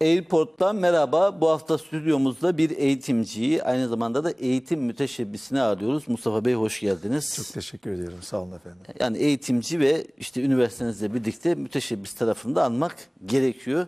Airport'tan merhaba. Bu hafta stüdyomuzda bir eğitimciyi, aynı zamanda da eğitim müteşebbisini arıyoruz. Mustafa Bey hoş geldiniz. Çok teşekkür ediyorum. Sağ olun efendim. Yani eğitimci ve işte üniversitenizle birlikte müteşebbis tarafında almak gerekiyor.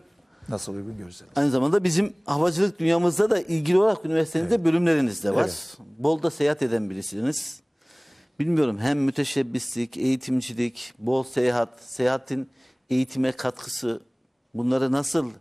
Nasıl uygun görürseniz. Aynı zamanda bizim havacılık dünyamızda da ilgili olarak üniversitenizde bölümleriniz de var. Evet. Bolda seyahat eden birisiniz. Bilmiyorum hem müteşebbislik, eğitimcilik, bol seyahat, seyahatin eğitime katkısı bunları nasıl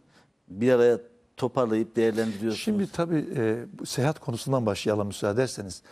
bir araya toparlayıp değerlendiriyorsunuz? Şimdi tabii e, bu seyahat konusundan başlayalım müsaade ederseniz.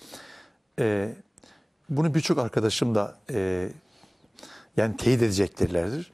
E, bunu birçok arkadaşım da e, yani teyit edecektirlerdir.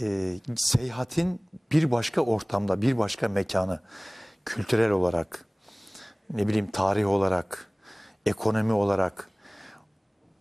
E, seyahatin bir başka ortamda, bir başka mekanı, kültürel olarak, ne bileyim tarih olarak, ekonomi olarak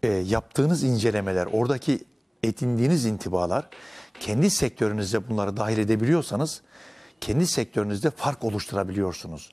e, yaptığınız incelemeler, oradaki edindiğiniz intibalar, kendi sektörünüzde bunları dahil edebiliyorsanız, kendi sektörünüzde fark oluşturabiliyorsunuz.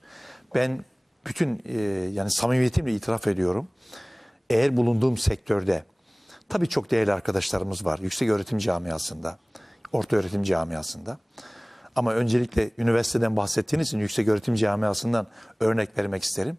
Ben bütün e, yani samimiyetimle itiraf ediyorum. Eğer bulunduğum sektörde, tabii çok değerli arkadaşlarımız var yüksek öğretim camiasında, orta öğretim camiasında. Ama öncelikle üniversiteden bahsettiğiniz için yüksek öğretim camiasından örnek vermek isterim.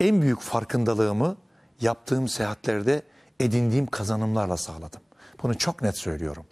En büyük farkındalığımı yaptığım seyahatlerde edindiğim kazanımlarla sağladım. Bunu çok net söylüyorum.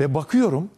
Ve bakıyorum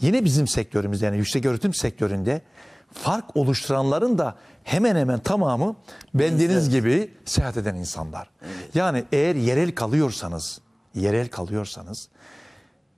yine bizim sektörümüzde yani yüksek öğretim sektöründe fark oluşturanların da hemen hemen tamamı bendeniz gibi seyahat eden insanlar. Yani eğer yerel kalıyorsanız, yerel kalıyorsanız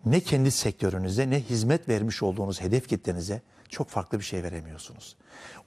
ne kendi sektörünüze ne hizmet vermiş olduğunuz hedef kitlenize çok farklı bir şey veremiyorsunuz.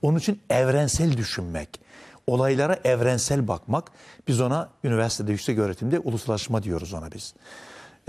Onun için evrensel düşünmek, olaylara evrensel bakmak, biz ona üniversitede yüksek öğretimde uluslaşma diyoruz ona biz.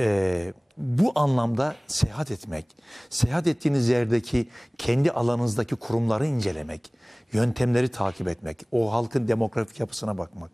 Ee, bu anlamda seyahat etmek, seyahat ettiğiniz yerdeki kendi alanınızdaki kurumları incelemek, yöntemleri takip etmek, o halkın demografik yapısına bakmak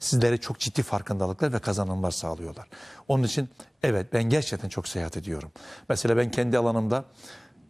sizlere çok ciddi farkındalıklar ve kazanımlar sağlıyorlar. Onun için evet ben gerçekten çok seyahat ediyorum. Mesela ben kendi alanımda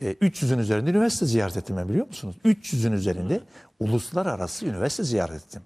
e, 300'ün üzerinde üniversite ziyaret ettim biliyor musunuz? 300'ün üzerinde uluslararası üniversite ziyaret ettim.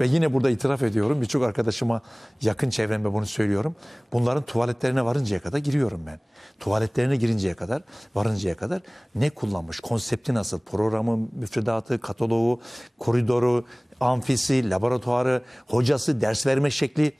Ve yine burada itiraf ediyorum. Birçok arkadaşıma yakın çevremde bunu söylüyorum. Bunların tuvaletlerine varıncaya kadar giriyorum ben. Tuvaletlerine girinceye kadar, varıncaya kadar ne kullanmış, konsepti nasıl, programı, müfredatı, kataloğu, koridoru, amfisi, laboratuvarı, hocası, ders verme şekli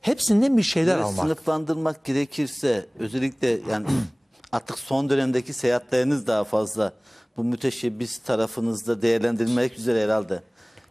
hepsinden bir şeyler Böyle almak. Sınıflandırmak gerekirse özellikle yani artık son dönemdeki seyahatleriniz daha fazla bu müteşebbis tarafınızda değerlendirilmek üzere herhalde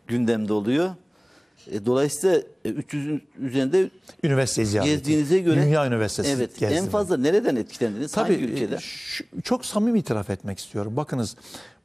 gündemde oluyor. E, dolayısıyla e, 300'ün üzerinde Üniversite ziyareti. gezdiğinize göre Dünya Üniversitesi Evet. gezdim En fazla nereden etkilendiniz? Tabii Hangi ülkeden? e, şu- çok samimi itiraf etmek istiyorum. Bakınız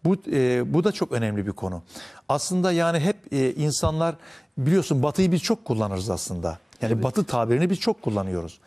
bu e, bu da çok önemli bir konu. Aslında yani hep e, insanlar biliyorsun Batı'yı biz çok kullanırız aslında. Yani Batı tabirini biz çok kullanıyoruz.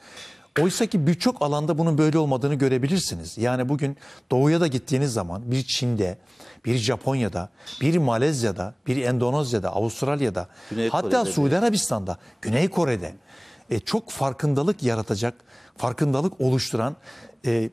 Oysa ki birçok alanda bunun böyle olmadığını görebilirsiniz. Yani bugün doğuya da gittiğiniz zaman bir Çin'de, bir Japonya'da, bir Malezya'da, bir Endonezya'da, Avustralya'da, Güney hatta Kore'de de. Suudi Arabistan'da, Güney Kore'de e, çok farkındalık yaratacak, farkındalık oluşturan e,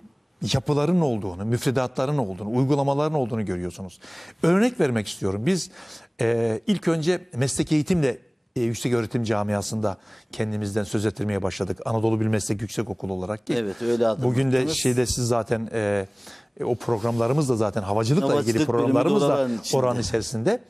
yapıların olduğunu, müfredatların olduğunu, uygulamaların olduğunu görüyorsunuz. Örnek vermek istiyorum. Biz e, ilk önce meslek eğitimle e, yüksek öğretim camiasında kendimizden söz ettirmeye başladık. Anadolu Bil Meslek Yüksek Okulu olarak ki. Evet, öyle adım Bugün de şeyde siz zaten e, e, o programlarımız da zaten havacılıkla Havacılık ilgili programlarımız da oranın içerisinde.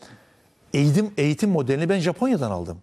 Eğitim eğitim modelini ben Japonya'dan aldım.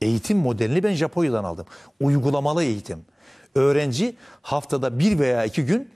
Eğitim modelini ben Japonya'dan aldım. Uygulamalı eğitim. Öğrenci haftada bir veya iki gün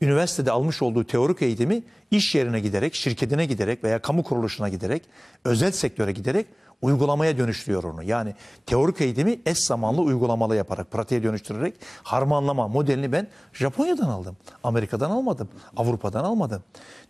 üniversitede almış olduğu teorik eğitimi iş yerine giderek, şirketine giderek veya kamu kuruluşuna giderek, özel sektöre giderek uygulamaya dönüştürüyor onu. Yani teorik eğitimi eş zamanlı uygulamalı yaparak, pratiğe dönüştürerek harmanlama modelini ben Japonya'dan aldım. Amerika'dan almadım. Avrupa'dan almadım.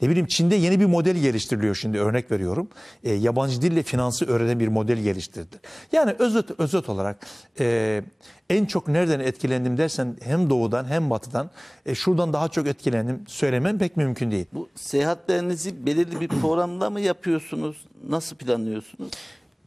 Ne bileyim Çin'de yeni bir model geliştiriliyor şimdi örnek veriyorum. E, yabancı dille finansı öğrenen bir model geliştirdi. Yani özet, özet olarak e, en çok nereden etkilendim dersen hem doğudan hem batıdan e, şuradan daha çok etkilendim söylemem pek mümkün değil. Bu seyahatlerinizi belirli bir programda mı yapıyorsunuz? Nasıl planlıyorsunuz?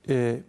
Ee,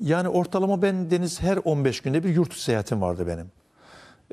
yani ortalama ben Deniz her 15 günde bir yurt seyahatim vardı benim.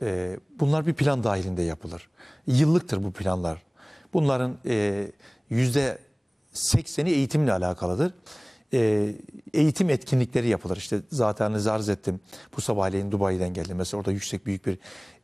Ee, bunlar bir plan dahilinde yapılır. Yıllıktır bu planlar. Bunların e, yüzde 80'i eğitimle alakalıdır. e, eğitim etkinlikleri yapılır. İşte zaten arz ettim. Bu sabahleyin Dubai'den geldim. Mesela orada yüksek büyük bir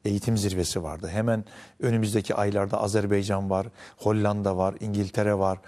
eğitim zirvesi vardı. Hemen önümüzdeki aylarda Azerbaycan var, Hollanda var, İngiltere var,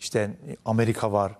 işte Amerika var,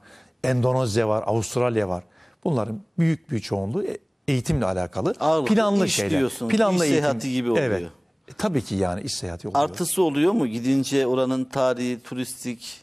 Endonezya var, Avustralya var. Bunların büyük bir çoğunluğu e- eğitimle alakalı. Ağırlıklı planlı iş şeyler. diyorsunuz. Planlı İş eğitim. seyahati gibi oluyor. Evet. E, Tabii ki yani iş seyahati oluyor. Artısı oluyor mu gidince oranın tarihi, turistik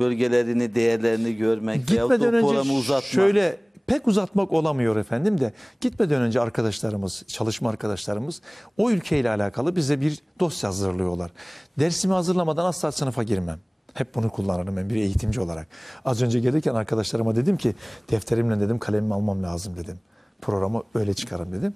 bölgelerini, değerlerini görmek veyahut da o Gitmeden önce uzatmak? şöyle pek uzatmak olamıyor efendim de gitmeden önce arkadaşlarımız, çalışma arkadaşlarımız o ülkeyle alakalı bize bir dosya hazırlıyorlar. Dersimi hazırlamadan asla sınıfa girmem. Hep bunu kullanırım ben bir eğitimci olarak. Az önce gelirken arkadaşlarıma dedim ki defterimle dedim kalemimi almam lazım dedim. Programı öyle çıkarım dedim.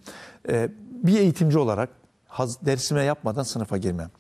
Ee, bir eğitimci olarak dersime yapmadan sınıfa girmem.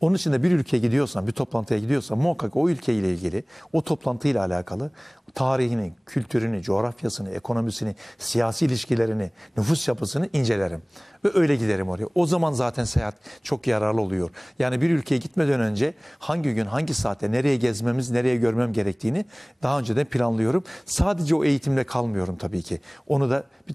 Onun için de bir ülkeye gidiyorsam, bir toplantıya gidiyorsam muhakkak o ülkeyle ilgili, o toplantıyla alakalı tarihini, kültürünü, coğrafyasını, ekonomisini, siyasi ilişkilerini, nüfus yapısını incelerim. Ve öyle giderim oraya. O zaman zaten seyahat çok yararlı oluyor. Yani bir ülkeye gitmeden önce hangi gün, hangi saatte, nereye gezmemiz, nereye görmem gerektiğini daha önceden planlıyorum. Sadece o eğitimle kalmıyorum tabii ki. Onu da bir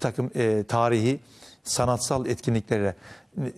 takım e, tarihi, sanatsal etkinliklerle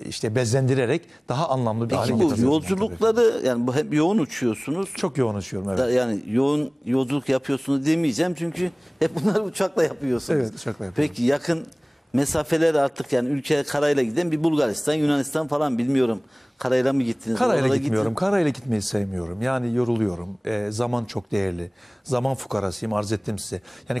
işte bezendirerek daha anlamlı bir hale Peki bu getiriyorum. tabii. yolculukları yani bu hep yoğun uçuyorsunuz. çok yoğun uçuyorum evet. Da- Yani yoğun yolculuk yapıyorsunuz demeyeceğim çünkü hep bunları uçakla yapıyorsunuz. Evet, uçakla yapıyorum. Peki yakın mesafeler artık yani ülkeye karayla giden bir Bulgaristan, Yunanistan falan bilmiyorum. Karayla mı gittiniz? Karayla Oralara gitmiyorum. gittin- Karayla gitmeyi sevmiyorum. Yani yoruluyorum. Ee, zaman çok değerli. Zaman fukarasıyım arz ettim size. Yani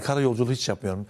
kara yolculuğu hiç yapmıyorum.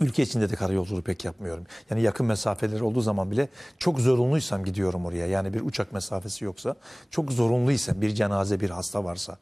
Ülke içinde de kara yolculuğu pek yapmıyorum. Yani yakın mesafeler olduğu zaman bile çok zorunluysam gidiyorum oraya. Yani bir uçak mesafesi yoksa çok zorunluysam bir cenaze bir hasta varsa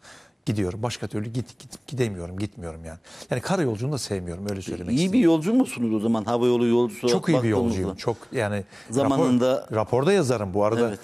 gidiyorum. Başka türlü git, git gidemiyorum, gitmiyorum yani. Yani kara yolculuğunu da sevmiyorum öyle söylemek İyi istiyorum. bir yolcu musunuz o zaman hava yolu yolcusu Çok iyi bir yolcuyum. Çok yani Zamanında- rapor, raporda yazarım bu arada. Evet.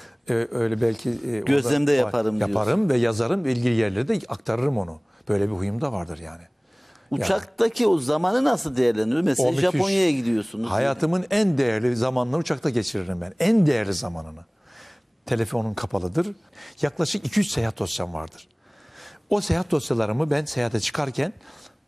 e, öyle belki e, orada- Gözlemde yaparım Yaparım ve yazarım ve ilgili yerlere de aktarırım onu. Böyle bir huyum da vardır yani. Uçaktaki o zamanı nasıl değerlendiriyor? Mesela O müthiş. Japonya'ya gidiyorsunuz. Hayatımın en değerli zamanını uçakta geçiririm ben. En değerli zamanını. Telefonum kapalıdır. Yaklaşık 200 seyahat dosyam vardır. O seyahat dosyalarımı ben seyahate çıkarken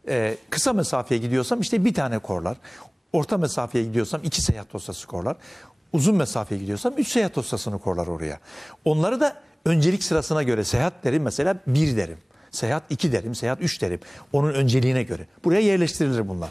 e, kısa mesafeye gidiyorsam işte bir tane korlar. Orta mesafeye gidiyorsam iki seyahat dosyası korlar. Uzun mesafeye gidiyorsam üç seyahat dosyasını korlar oraya. Onları da öncelik sırasına göre seyahat derim mesela bir derim. Seyahat iki derim, seyahat üç derim. Onun önceliğine göre. Buraya yerleştirilir bunlar.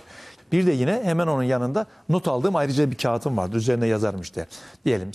Bir de yine hemen onun yanında not aldığım ayrıca bir kağıtım vardı. Üzerine yazarım işte. Diyelim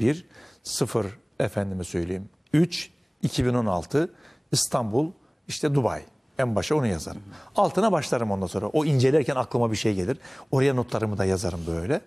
01, 0 efendime söyleyeyim. 3, 2016, İstanbul, işte Dubai. En başa onu yazarım. Altına başlarım ondan sonra. O incelerken aklıma bir şey gelir. Oraya notlarımı da yazarım böyle.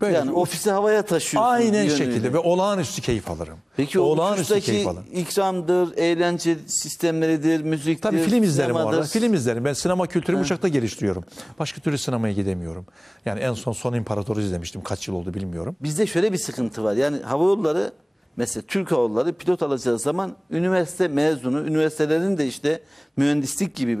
Böyle yani ofise havaya taşıyorsunuz. Aynen yönüyle. şekilde ve olağanüstü keyif alırım. Peki olağanüstü keyif alırım. ikramdır, eğlence sistemleridir, müziktir, Tabii film izlerim bu sinemadır. arada. Film izlerim. Ben sinema kültürümü uçakta geliştiriyorum. Başka türlü sinemaya gidemiyorum. Yani en son Son İmparatoru izlemiştim. Kaç yıl oldu bilmiyorum. Bizde şöyle bir sıkıntı var. Yani hava yolları mesela Türk Hava Yolları pilot alacağı zaman üniversite mezunu, üniversitelerin de işte mühendislik gibi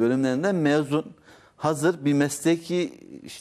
bölümlerinden mezun hazır bir mesleki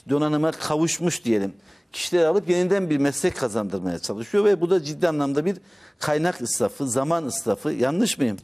donanıma kavuşmuş diyelim. Kişileri alıp yeniden bir meslek kazandırmaya çalışıyor ve bu da ciddi anlamda bir kaynak israfı, zaman israfı. Yanlış mıyım?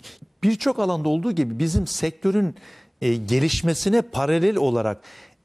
Birçok alanda olduğu gibi bizim sektörün e, gelişmesine paralel olarak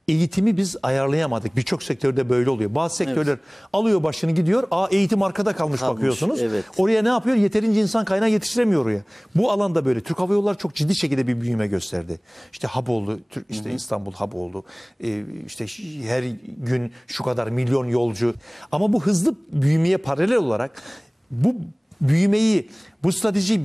eğitimi biz ayarlayamadık. Birçok sektörde böyle oluyor. Bazı sektörler alıyor başını gidiyor. Aa eğitim arkada kalmış, Kalmış, bakıyorsunuz. evet. Oraya ne yapıyor? Yeterince insan kaynağı yetiştiremiyor oraya. Bu alanda böyle. Türk Hava Yolları çok ciddi şekilde bir büyüme gösterdi. İşte hub oldu. Türk, işte İstanbul hub oldu. Ee, işte her gün şu kadar milyon yolcu. Ama bu hızlı büyümeye paralel olarak bu büyümeyi, bu stratejiyi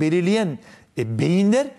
belirleyen e, beyinler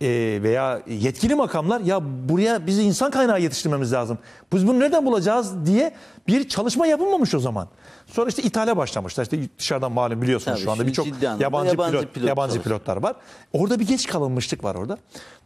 e, veya yetkili makamlar ya buraya bizi insan kaynağı yetiştirmemiz lazım. Biz bunu nereden bulacağız diye bir çalışma yapılmamış o zaman. Sonra işte ithale başlamışlar. İşte dışarıdan malum biliyorsunuz Tabii, şu anda birçok yabancı, yabancı pilot, pilot yabancı çalışıyor. pilotlar var. Orada bir geç kalınmışlık var orada.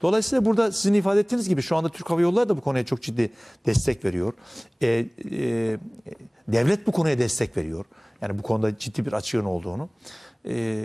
Dolayısıyla burada sizin ifade ettiğiniz gibi şu anda Türk Hava Yolları da bu konuya çok ciddi destek veriyor. E, e, devlet bu konuya destek veriyor. Yani bu konuda ciddi bir açığın olduğunu. E,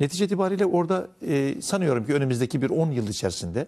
Netice itibariyle orada e, sanıyorum ki önümüzdeki bir 10 yıl içerisinde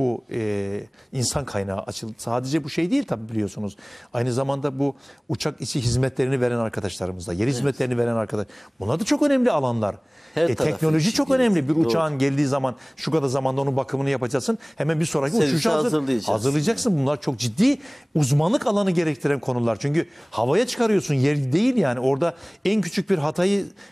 bu e, insan kaynağı açıldı. Sadece bu şey değil tabii biliyorsunuz. Aynı zamanda bu uçak içi hizmetlerini veren arkadaşlarımız da, yer hizmetlerini veren arkadaş. Bunlar da çok önemli alanlar. Her E, teknoloji çok değil. önemli. Bir Doğru. uçağın geldiği zaman şu kadar zamanda onun bakımını yapacaksın. Hemen bir sonraki Servise uçuşa hazır, hazırlayacağız. hazırlayacaksın. Bunlar çok ciddi uzmanlık alanı gerektiren konular. Çünkü havaya çıkarıyorsun yer değil yani. Orada en küçük bir hatayı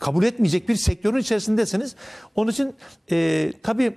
kabul etmeyecek bir sektörün içerisindesiniz. Onun için e, tabii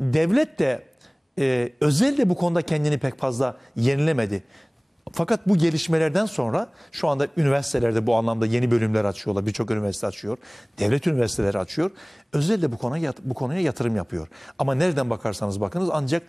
devlet de e, özel de bu konuda kendini pek fazla yenilemedi. Fakat bu gelişmelerden sonra şu anda üniversitelerde bu anlamda yeni bölümler açıyorlar. Birçok üniversite açıyor. Devlet üniversiteleri açıyor. Özel de bu konuya, bu konuya yatırım yapıyor. Ama nereden bakarsanız bakınız ancak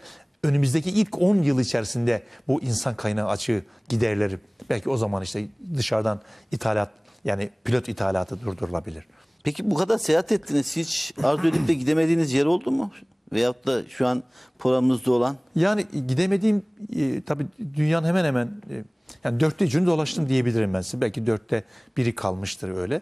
önümüzdeki ilk 10 yıl içerisinde bu insan kaynağı açığı giderleri belki o zaman işte dışarıdan ithalat yani pilot ithalatı durdurulabilir. Peki bu kadar seyahat ettiniz. Hiç arzu edip de gidemediğiniz yer oldu mu? Veyahut da şu an programınızda olan? Yani gidemediğim e, tabii dünyanın hemen hemen e, yani dörtte üçünü dolaştım diyebilirim ben size. Belki dörtte biri kalmıştır öyle.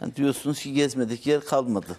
Yani diyorsunuz ki gezmedik yer kalmadı.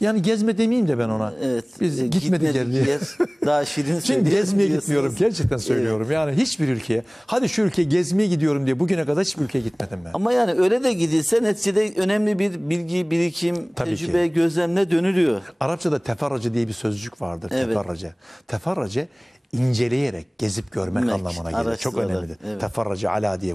Yani gezme demeyeyim de ben ona. Evet. Biz e, gitmedik diye. yer daha şirin Şimdi gezmeye gitmiyorum. Gerçekten söylüyorum. Yani hiçbir ülkeye. Hadi şu ülkeye gezmeye gidiyorum diye bugüne kadar hiçbir ülkeye gitmedim ben. Ama yani öyle de gidilse neticede önemli bir bilgi, birikim, Tabii tecrübe, gözlemle dönülüyor. Arapçada teferracı diye bir sözcük vardır. Evet. Teferracı. Teferracı inceleyerek, gezip görmek Bilmek, anlamına gelir. Çok önemlidir. evet. Teferracı ala diye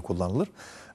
kullanılır.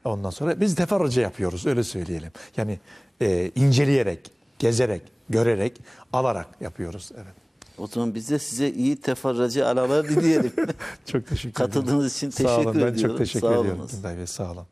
Ondan sonra biz teferracı yapıyoruz öyle söyleyelim. Yani e, inceleyerek, gezerek, görerek, alarak yapıyoruz. Evet. O zaman biz de size iyi teferracı aralar dileyelim. Çok teşekkür ederim. Katıldığınız için Sağ olun. teşekkür Ben ediyorum. çok teşekkür Sağ ediyorum. Bey, sağ olun.